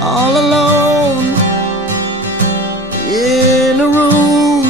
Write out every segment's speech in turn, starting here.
all alone in a room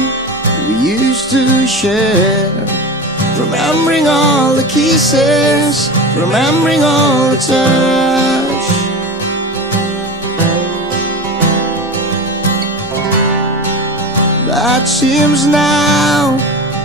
we used to share. Remembering all the kisses, remembering all the touch. But seems now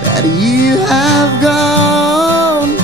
that you have gone,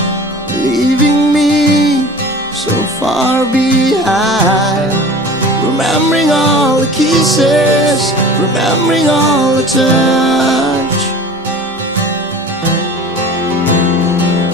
leaving me so far behind. Remembering all the kisses, remembering all the touch.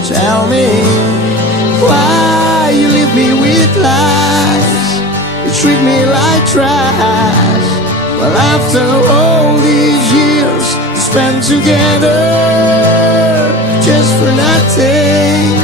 Tell me why you leave me with lies. You treat me like trash. Well, after all these years spent together, just for nothing.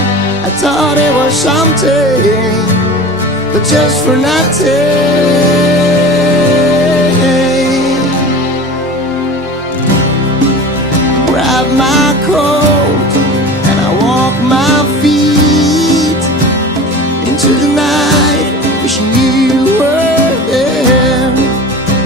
I thought it was something, but just for nothing. Grab my coat and I walk my feet into the night, wishing you were there.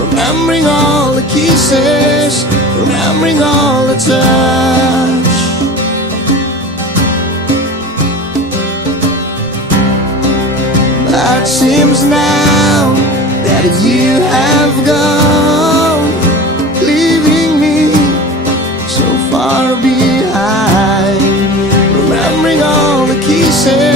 Remembering all the kisses, remembering all the touch. But seems now that you have gone,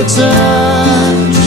the touch.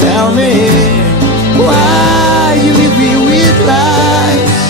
Tell me why you leave me with lies.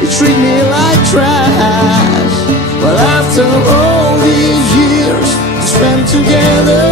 You treat me like trash. Well, after all these years spent together,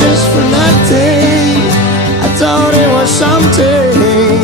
just for nothing, I thought it was something,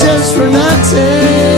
just for nothing.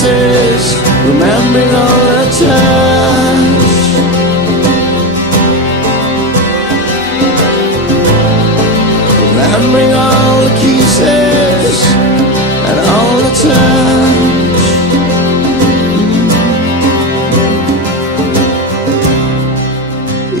The remembering all the touch. Remembering all the kisses and all the touch.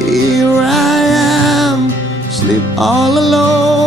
Here I am, sleep all alone